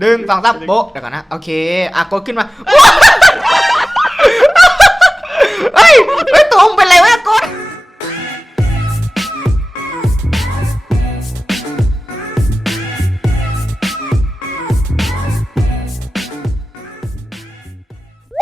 หนึ่งสองสามโบ๊ะเดี๋ยวก่อนนะ โอเค อะกดขึ้นมาเฮ้ยเฮ้ยตัวมึงเป็นไรวะกด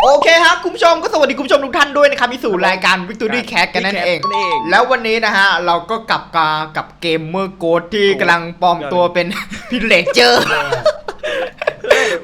โอเคครับคุณผู้ชมก็สวัสดีคุณผู้ชมทุกท่านด้วยนะครับมีสู่รายการ Victory Cat กันนั่นเองนั่นเองแล้ววันนี้นะฮะ เราก็กลับกากับเกมเมอร์โกดที่กำลังปลอมตัวเป็นพิเลเจอร์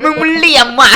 มึงมันเหลี่ยมอะ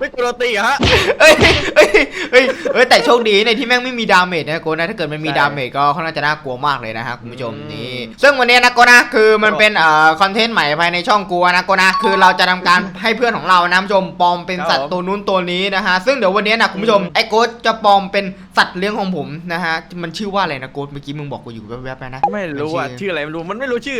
ไม่กลัวตีเหรอฮะ เอ้ยเอ้ยเอ้ยเอ้ยแต่โชคดีในที่แม่งไม่มีดาเมจนะโกนะถ้าเกิดมันมีใช่ดาเมจก็ค่อนข้างจะน่ากลัวมากเลยนะฮะคุณผู้ชมนี่ซึ่งวันนี้นะโกนะคือมันเป็นเอ่อคอนเทนต์ใหม่ภายในช่องกูนะโกนะคือเราจะทำการให้เพื่อนของเรานะคุณผู้ชมปลอมเป็นสัตว์ตัวนู้นตัวนี้นะฮะซึ่งเดี๋ยววันนี้นะคุณผู้ชมไอ้โกดจะปลอมเป็น สัตว์เลี้ยงของผมนะฮะ มันชื่อว่าอะไรนะโกดเมื่อกี้มึงบอกกูอยู่แวบๆไปนะไม่รู้อะชื่ออะไรไม่รู้มันไม่รู้ชื่อ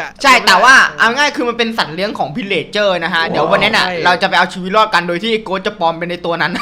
อะ ใช่แต่ว่าเอาง่ายคือมันเป็นสัตว์เลี้ยงของพิเลเจอร์นะฮะ เดี๋ยววันนี้น่ะใช่เราจะไปเอาชีวิตรอดกันโดยที่โกดจะปลอมเป็นในตัวนั้น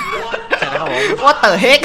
ใช่แล้วครับผมว่าเตอร์เฮก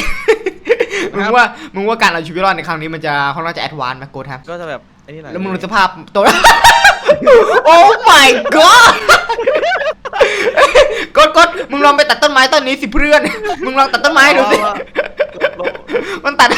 มึงครับว่ามึงว่าการเอาชีวิตรอดในครั้งนี้มันจะค่อนข้างจะแอดวานซ์ไหมโกดครับก็จะแบบไอ้นี่หน่อยแล้วมึงดูสภาพตัวโอ้ my god กดกดมึงลองไปตัดต้นไม้ต้นนี้สิเพื่อน มึงลองตัดต้นไม้ดูสิ มันตัด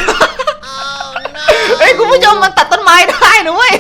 เฮ้ยคุณผู้ชมมันตัดต้นไม้ได้นะเว้ย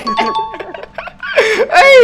เฮ้ย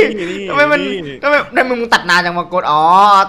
ทำไมมันทำไมทำไมมึงตัดนานจังวะโกดอ๋อ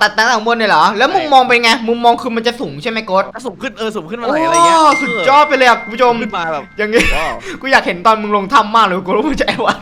ตัดตั้งแต่ข้างบนเนี่ยเหรอ แล้วมุมมองเป็นไง มุมมองคือมันจะสูงใช่ไหมโกด ก็สูงขึ้นเออสูงขึ้นมาหน่อยอะไรเงี้ยโสุดยอดไปเลยอะคุณผู้ชม ขึ้นมาแบบอย่างงี้ว้าวกูอยากเห็นตอนมึงลงถ้ำมากเลยกูรู้ว่าจะไอ้วะ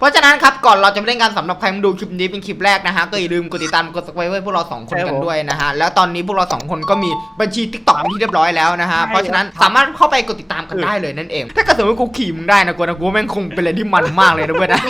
เพราะฉะนั้นครับก่อนเราจะไปเล่นกันสำหรับใครมาดูคลิปนี้เป็นคลิปแรกนะฮะก็อย่าลืมกดติดตามกด subscribe ไว้พวกเราสองคนกันด้วยนะฮะแล้วตอนนี้พวกเราสองคนก็มีบัญชี t ิ k t o k เป็นที่เรียบร้อยแล้วนะฮะเพราะฉะนั้นสามารถเข้าไปกดติดตามกันได้เลยนั่นเอง ถ้าเกิดสมมติกูขี่มึงได้นะกูนะกูว่าแม่งคงเป็นอะไรที่มันมากเลยนะเว้ยนะ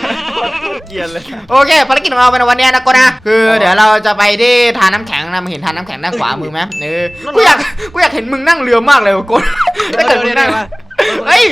เกรียนเลยโอเคภารกิจของเราในวันเนี้ยนะกูนะคือเดี๋ยวเราจะไปที่ทานน้ำแข็งนะมึงเห็นทานน้ำแข็งด้านขวามือไหมเออกูอยากกูอยากเห็นมึงนั่งเรือมากเลยว่ะกูถ้าเกิดมึงนั่ง เฮ้ย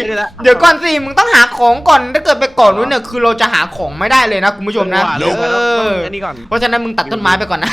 เดี๋ยวก่อนสิมึงต้องหาของก่อนถ้าเกิดไปก่อนนู้นเนี่ยคือเราจะหาของไม่ได้เลยนะคุณผู้ชมนะเอเอออันนี้ก่อนเพราะฉะนั้นมึงตัดต้นไม้ไปก่อนนะ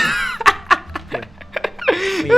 มี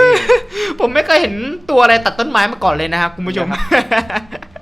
ผมไม่เคยเห็นตัวอะไรตัดต้นไม้มาก่อนเลยนะครับคุณผู้ชม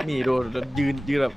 มีดูยืนยืนแบบ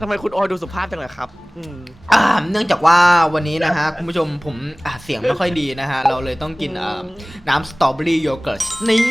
ทำไมคุณออยดูสุภาพจังเลยครับอืมอ่าเนื่องจากว่าวันนี้นะฮะคุณผู้ชมผมอ่าเสียงไม่ค่อยดีนะฮะ เราเลยต้องกินอ่าน้ำสตรอเบอรี่โยเกิร์ตนี่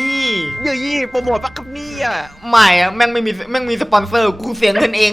เยอะยี่โปรโมทปะครับเนี่ยไม่อะแม่งไม่มีแม่งมีสปอนเซอร์กูเสียงกันเอง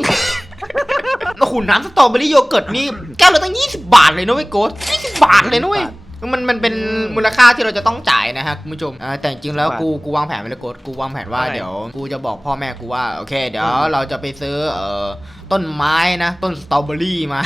โอ้โหน้ำสตรอเบอรี่โยเกิร์ตนี่แก้วละตั้ง 20 บาทเลยนะเว้ยโกด20 บาทเลยนะเว้ย มันมันเป็นมูลค่าที่เราจะต้องจ่ายนะฮะคุณผู้ชมอ่าแต่จริงๆแล้วกูกูวางแผนไว้แล้วโกดกูวางแผนว่าเดี๋ยวกูจะบอกพ่อแม่กูว่าโอเค เดี๋ยวเราจะไปซื้อเอ่อต้นไม้นะ ต้นสตรอเบอรี่มา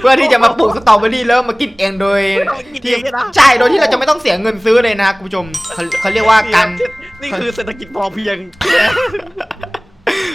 เพื่อที่จะมาปลูกสตรอเบอรี่แล้วมากินเองโดย กินที่เองนะใช่โดยที่เราจะไม่ต้องเสียเงินซื้อเลยนะคุณผู้ชมเขาเขาเรียกว่าการ นี่คือเศรษฐกิจพอเพียง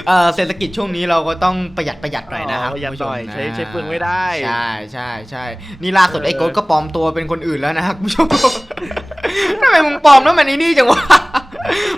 เอ่อเศรษฐกิจช่วงนี้เราก็ต้องประหยัดประหยัดหน่อยนะครับอ๋อประหยัดคุณผู้ชมหน่อยใช้นะใช้เปลืองไม่ได้ ใช่ใช่ใช่นี่ล่าสุดเออไอ้โกดก็ปลอมตัวเป็นคนอื่นแล้วนะครับคุณผู้ชมทำไมมึงปลอมแล้วมันนี่นี่จังวะ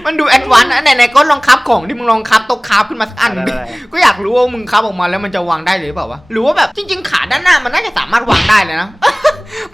มันดูแอดวานซ์นะไหนไหนก็ลองคับของที่มึงลองคับตกคับขึ้นมาสักอันดิได้ก็อยากรู้ว่ามึงคับออกมาแล้วมันจะวางได้หรือเปล่าวะหรือว่าแบบจริง ๆ ขาด้านหน้ามันน่าจะสามารถวางได้เลยนะ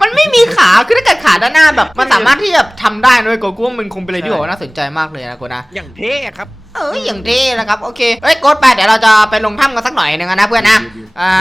มันไม่มีขา คือถ้าเกิดขาด้านหน้าแบบ มันสามารถที่จะทำได้นะเว้ยโกกูว่ามันคงเป็นอะไรที่บอกว่าน่าสนใจมากเลยนะโกนะ อย่างเท่อะครับ เอออย่างเท่นะครับโอเคเอ้ยโกดไปเดี๋ยวเราจะไปลงถ้ำกันสักหน่อยหนึงนะเพื่อนนะดีๆอ่า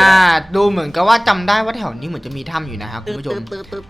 ดูเหมือนกับว่าจำได้ว่าแถวนี้เหมือนจะมีถ้ำอยู่นะครับคุณผู้ชม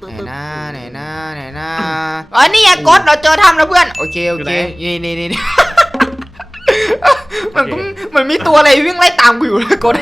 ไหนหน้าไหนหน้าไหนหน้าอ๋อนี่ไงโกดเราเจอถ้ำแล้วเพื่อนโอเคโอเคนี่นี่นี่นี่เหมือนกูเหมือนมีตัวอะไรวิ่งไล่ตามกูอยู่เลยโกด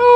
โอ้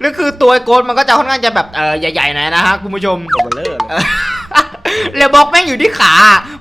แล้วคือตัวไอ้โกดมันก็จะค่อนข้างจะแบบเออใหญ่ๆหน่อยนะฮะคุณผู้ชม ตัวเบลเลอร์เลย แล้วบล็อกแม่งอยู่ที่ขา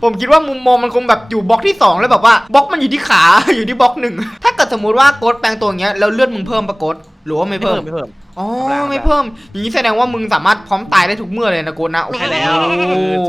ผมคิดว่ามุมมองมันคงแบบอยู่บล็อกที่สองแล้วแบบว่าบล็อกมันอยู่ที่ขา อยู่ที่บล็อกหนึ่งถ้าเกิดสมมติว่าโกดแปลงตัวอย่างเงี้ยแล้วเลือดมึงเพิ่มปะโกดหรือว่าไม่ไม่เพิ่เพิ่มมไม่เพิ่ม อ๋อธรรมดาไม่เพิ่มอย่างนี้แสดงว่ามึงสามารถพร้อมตายได้ทุกเมื่อเลยนะโกดนะโอ้โห ใช่แล้ว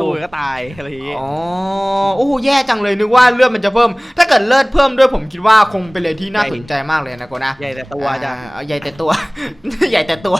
สู้ก็ตายอะไรอย่างงี้ อ๋อ โอ้โหแย่จังเลยนึกว่าเลือดมันจะเพิ่ม ถ้าเกิดเลือดเพิ่มด้วยผมคิดว่าคงเป็นเลยที่น่าสนใจมากเลยนะโกดนะใหญ่แต่ตัวจ้ะ อ่าใหญ่แต่ตัว ใหญ่แต่ตัว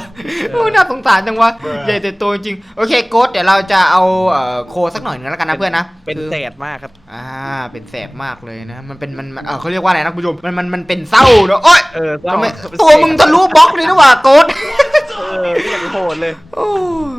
โอ้น่าสงสารจังวะใหญ่แต่ตัวจริงๆโอเคโกดเดี๋ยวเราจะเอาเอ่อโคสักหน่อยนึงแล้วกันนะเพื่อนนะเป็นคือแสดมากครับ อ่า เป็นแสบมากเลยนะ มันเป็นมันมันเออเขาเรียกว่าอะไรนะคุณผู้ชม มันมันมันเป็นเศร้าเนอะโอ๊ยเออทำไมตัวมึงทะลุบล็อกเลยนะว่ะโกด ดเลย โอ้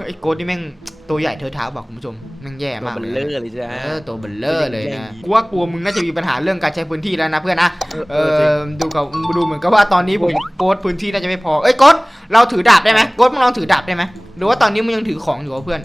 ไอ้โกดนี่แม่งตัวใหญ่เธอเท้าบอกคุณผู้ชมนั่งแย่ตัวมากเบลเลเลยอร์เลยจ้าเออตัวเบลเลอร์เลยแย่นะงกูว่ากลัวมึงน่าจะมีปัญหาเรื่องการใช้พื้นที่แล้วนะเพื่อนนะเออเอเออจริง อดูกับดูเหมือนกับว่าตอนนี้ผมโกดพื้นที่น่าจะไม่พอเอ้ยโกดเราถือดาบได้ไหมโกดมึงลองถือดาบได้ไหมหรือว่าตอนนี้มึงยังถือของอยู่วะเพื่อน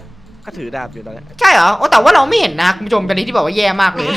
ก็ถือดาบอยู่ตอนนี้ใช่เหรอโอ้แต่ว่าเราไม่เห็นนะคุณผู้ชมเป็นอะไรที่แบบว่าแย่มากเลย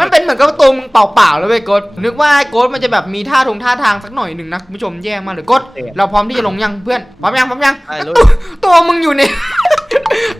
มันเป็นเหมือนกับว่าตัวมึงเปล่าๆเลยเว้ยโกดนึกว่าโกดมันจะแบบมีท่าทงท่าทางสักหน่อยหนึ่งนะคุณผู้ชมแย่มากเลยโกดเราพร้อมที่จะลงยังเพื่อนพร้อมยังพร้อมยังได้รู้ตัวตัวมึงอยู่ใน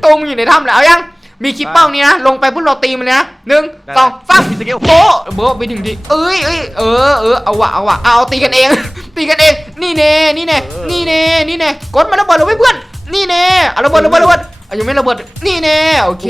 ตัวมึงอยู่ในถ้ำแล้วเอายัง มีคลิปเป้านี้นะลงไปพุ่งเราตีมันเลยนะหนึ่งได้สองสามมีสกิล โบะโบะไปถึงที่เอ้ยเอ้ยเออเออเอาวะเอาวะเอาตีกันเอง ตีกันเองนี่เน่นี่เน่นี่เน่นี่เน่กดมาระเบิดเลยเว้ยเพื่อนนี่เน่เอาระเบิดระเบิดระเบิด เอายังไม่ระเบิดนี่เน่โอเค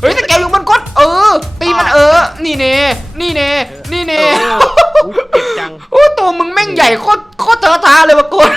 เฮ้ยสแกลอยู่บนกดเออ ตีมันเออ นี่เน่นี่เน่นี่เอเน่ออุ๊ยเจ็บจังโอ้ตัวมึงแม่งใหญ่โคตรโคตรเทอะทาเลยวะกด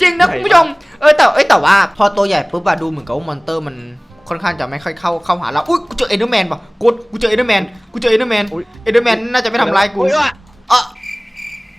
จริงนะคุณผู้ชมเออแต่เอ้ยแต่ว่า พอตัวใหญ่ปุ๊บอะดูเหมือนกับว่ามอนเตอร์มันค่อนข้างจะไม่ค่อยเข้าเข้าหาเราอุ้ยกูเจอเอเดอร์แมนป่ะกูกูเจอเอเดอร์แมนกูเจอเอเดอร์แมนอุ๊ยเอเดอร์แมนน่าจะไม่ทำร้ายกูอุ๊ว่ะเออ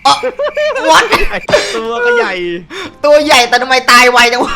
เออวัดตัวก็ใหญ่ ตัวใหญ่แต่ทำไมตายไวจังวะ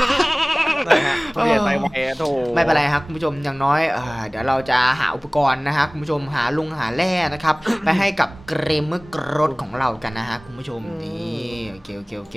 นะฮะตัวใหญ่ไตไวอะโถไม่เป็นไรครับคุณผู้ชมอย่างน้อยเอ่อเดี๋ยวเราจะหาอุปกรณ์นะฮะคุณผู้ชมหาลุงหาแร่นะครับ ไปให้กับเกรมเมอร์กรดของเรากันนะฮะคุณผู้ชมนี่โอเคโอเคโอเค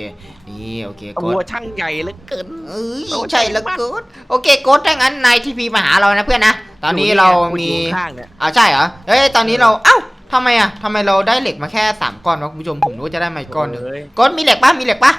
นี่โอเคกตัวดช่างใหญ่เหลือเกินเอ้ยโอ้ยใช่แล้วมากกดโอเคกดถ้างั้นนายทีพีมาหาเรานะเพื่อนนะตอนนี้เรามีอยู่ข้างเนี่ยอ่าใช่เหรอเอ้ยตอนนี้เราเอ้าทำไมอะทำไมเราได้เหล็กมาแค่สามก้อนวะคุณผู้ชมผมรู้ว่าจะได้มาอีกก้อนหนึ่งเฮ้ยก้อนมีเหล็กปะมีเหล็กปะ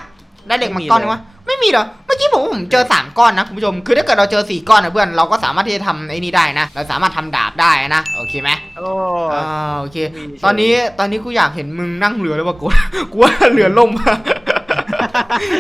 ได้เหล็กมาก้อนหนึงวะไม่มีเหรอเมื่อกี้ผมว่าผมเจอสามก้อนนะคุณผู้ชมคือถ้าเกิดเราเจอสี่ก้อนนะเพื่อนเราก็สามารถที่จะทำไอ้นี่ได้นะ เราสามารถทำดาบได้นะโอเคไหมโอ้อ่าโอเคมีเฉยตอนนี้ตอนนี้กูอยากเห็นมึงนั่งเรือแล้วว่ะกูกูว่าเรือล่ม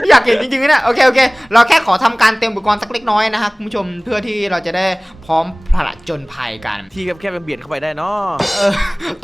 อยากเห็นจริงๆนะโอเคโอเค เราแค่ขอทำการเตรียมอุปกรณ์สักเล็กน้อยนะฮะคุณผู้ชมเพื่อที่เราจะได้พร้อมผลัดจนภัยกัน ที่แคบๆมันเบียดเข้าไปได้เนาะเออ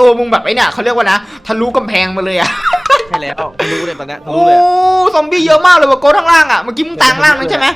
ตัวมึงแบบไอ้เนี่ยเขาเรียกว่านะทะลุกำแพงมาเลยอะใช่ แล้วรู้เลยตอนเนี้ยโอ้รู้เลยซอมบี้เยอะมากเลยว่ะโกดข้างล่างอะเมื่อกี้มึงตางล่างนั่นใช่ไหม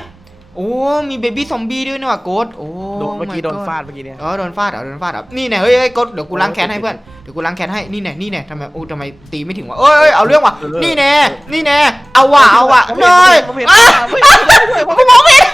โอ้มีเบบี้ซอมบี้ด้วยนี่ว่ะโกดโอ้ โดนเมื่อกี้ my โดน god ฟาดเมื่อกี้เนี่ยเออโดนฟาดเหรอโดนฟาดเหรอนี่เนี่ยเฮ้ยเฮ้ยโกดเดี๋ยวกูล้างแค้นให้เพื่อนเดี๋ยวกูล้างแค้นให้นี่เนี่ยนี่เนี่ยทำไมโอ้ทำไมตีไม่ถึงวะเอ้ยเอ้ยเอาเรื่องว่ะนี่แน่นี่แน่เอาว่ะเอาว่ะผมเนเห็ยนผมเห็นอะผมเห็นผมเห็นผมเห็นกูมองไม่เห็น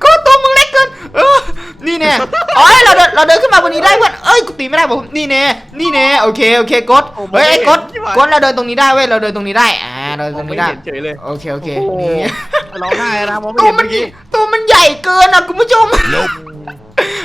โกดตัวมึงเล็กเกินเออ นี่แน่อ๋อเราเดินเราเดินขึ้นมาบนนี้ได้เพื่อนเอ้ยกูตีไม่ได้ผมนี่แน่นี่แน่โอเคโอเคกดเฮ้ยไอ้กดกดเราเดินตรงนี้ได้เว้ยเราเดินตรงนี้ได้อ่า เราเดินมตองรงไม่นี้ได้เห็นเฉยเลยโอเคโอเคโอ้โหนี่ร้องไห้นะมองไม่ตัวเห็นมัเมื่อกี้ตัวมันใหญ่เกินอะคุณผู้ชม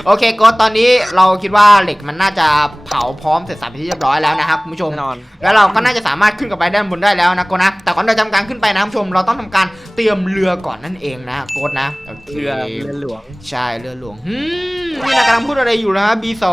โอเคก็ตอนนี้เราคิดว่าเหล็กมันน่าจะเผาพร้อมเสร็จสับเป็นที่เรียบร้อยแล้วนะครับคุณผู้ชม แน่นอน แล้วเราก็น่าจะสามารถขึ้นกับไปด้านบนได้แล้วนะโกดนะ แต่ก่อนเราจะทำการขึ้นไปนะคุณผู้ชม เราต้องทำการเตรียมเรือก่อนนั่นเองนะโกดนะโอเคเรือเรือหลวง ใช่เรือหลวงหืมนี่นายกำลังพูดอะไรอยู่นะ B2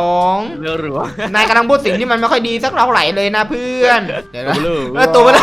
เรือหลวงนายกำลังพูดสิ่งที่มันไม่ค่อยดีสักเท่าไหร่เลยนะเพื่อนเดี๋ยวนะ เรือเออตัวมัน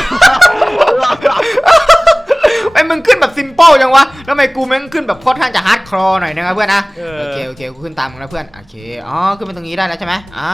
ไอ้ยมึงขึ้นแบบซิมเปิลจังวะ แล้วทำไมกูแม่งขึ้นแบบค่อนข้างจะฮาร์ดคอร์หน่อยนะครับเพื่อนนะ เออ โอเคโอเคกูขึ้นตามมึงแล้วเพื่อน โอเค อ๋อ ขึ้นไปตรงนี้ได้แล้วใช่ไหมอ่า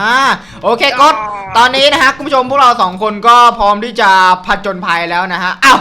โอเคกดตอนนี้นะฮะคุณผู้ชมพวกเราสองคนก็พร้อมที่จะผจญภัยแล้วนะฮะ อ้าว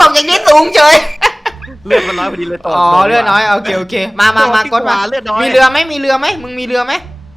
ตกอย่างนี้สูงเฉย เลือดมันน้อยพอดีเลยตกอ๋อเลือดน้อยโอเคโอเคมามามากดมาเลือดน้อย มีเรือไหมมีเรือไหมมึงมีเรือไหม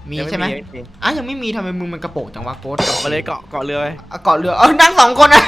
มียังใช่ไหมมีอะยังไม่มีทำไมมึงมันกระโปงจังวะโกดเกาะมาเลยเกาะเกาะเรือไปอะเกาะเรือเออนั่งสองคนนะ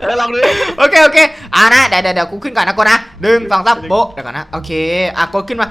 เออลองดูโอเคโอเคอ่านะเดี๋ยวเดี๋ยวเดี๋ยวกูขึ้นก่อนนะกดนะหนึ่งสองสามโบ๊ะเดี๋ยวก่อนนะโอเคอะกดขึ้นมา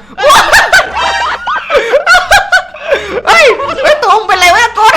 เฮ้ยเฮ้ยตัวมึงเป็นไรวะกด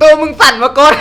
ตัวมึงสั่นวะกด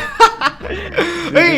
เฮ้ย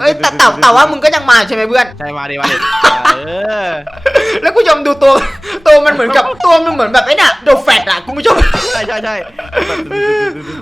เฮ้ยแต่แต่แต่ว่ามึงก็ยังมาใช่ไหมเพื่อน ใช่มาดิมาดิเออแล้วกูชมดูตัวตัวมันเหมือนกับตัวมันเหมือนแบบไอ้เนี่ยโดแฟตอะคุณผู้ชมใช่ใช่ใช่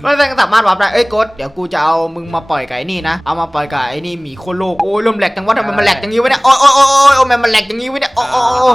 มันสามารถวับได้เอ้ยกดเดี๋ยวกูจะเอามึงมาปล่อยกับไอ้นี่นะเอามาปล่อยกับไอ้นี่หมีโคโลกโอ้ยลมแหลกจังวะทำไมมันแหลกอย่างงี้วะเนี่ยโอ้ยโอ้ยโอ้ยโอ้ยโอ้ยมันแหลกอย่างงี้วะเนี่ยโอ้ยโอ้ยโอ้ย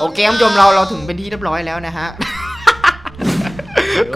โอเคคุณผู้ชมเราเราถึงเป็นที่เรียบร้อยแล้วนะฮะ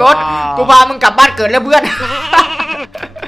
กดกูพามึงกลับบ้านเกิดแล้วเพื่อน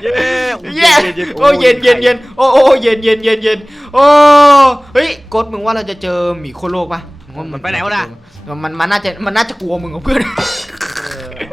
เย้เย้โอ้เย็นเย็นเย็นโอ้โอ้เย็นเย็นเย็นเย็นโอ้เฮ้ยกดมึงว่าเราจะเจอหมีโคโลกปะมึงว่ามันไปไหนวะน่ะมันมันน่าจะมันน่าจะกลัวมึงกับเพื่อน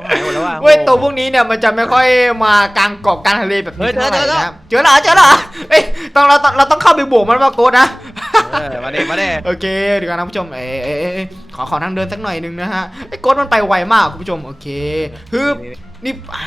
หายหมดแล้วว่ะเว้ยตัวพวกนี้เนี่ยมันจะไม่ค่อยมากลางเกาะกลางทะเลแบบเฮ้นี้ยเจอเท่าไหร่เจอนะครับเจอเหรอเจอเหรอเอ้ยต้องเราต้องเราต้องเข้าไปบวกมันว่าโกดนะเออมาดิมาดิโอเคเดี๋ยวกันนะคุณผู้ชมเอ้ยเอ้ยเอ้ยเอ้ยขอขอทางเดินสักหน่อยหนึงนะฮะไอ้โกดมันไปไวมากคุณผู้ชมโอเคฮึบ นี่อ่า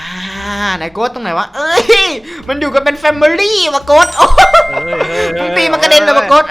ไหนโกดตรงไหนวะเอ้ย มันอยู่กันเป็นแฟมิลี่วะโกดโอ้เฮ้ยเฮ้ยมึงตีมันกระเด็นเลยวะโกด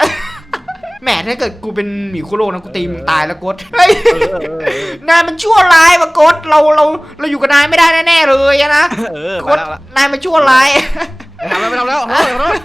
แหมถ้าเกิดกูเป็นหมีคุโร่นะกูตีมึงตายแล้วโกดเฮ้ยเออเออเออนายมันชั่วร้ายว่ะโกดเราเราเราอยู่กับนายไม่ได้แน่ๆเลยอะนะเออโกมาดแล้วละนายมันชั่วร้ายไม่ทำแล้วไม่ทำแล้วเฮ้ยเฮ้ย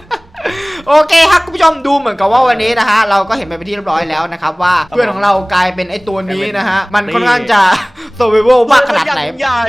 โอเคครับคุณผู้ชมดูเหมือนกับว่าวันนี้นะฮะเราก็เห็นไปเป็นที่เรียบร้อยแล้วนะครับว่าเพื่อนของเรากลายเป็นไอ้ตัวนี้นะฮะมันค่อนข้างจะ s u r v i v a l มากขนาดไหนใหญ่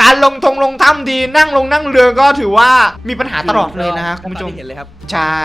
การลงทงลงถ้ำดีนั่งลงนั่งเรือก็ถือว่ามีปัญหาตลอดเลยนะฮะคุณผู้ชม เห็นเลยครับ ใช่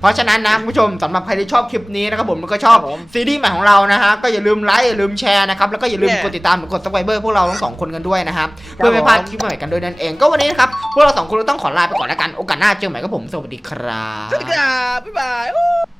เพราะฉะนั้นนะคุณผู้ชมสำหรับใครที่ชอบคลิปนี้นะครับผมแล้วก็ชอบครับผม ซีรีส์ใหม่ของเรานะฮะก็อย่าลืมไลค์อย่าลืมแชร์นะครับแล้วก็อย่าลืมเนี่ยกดติดตามหรือกด subscribe พวกเราทั้งสองคนกันด้วยนะครับครับเพื่อไม่พลาดผมคลิปใหม่กันด้วยนั่นเองก็วันนี้นะครับพวกเราสองคนต้องขอลาไปก่อนแล้วกันโอกาสหน้าเจอใหม่กับผมสวัสดีครับ สวัสดีครับบ๊ายบาย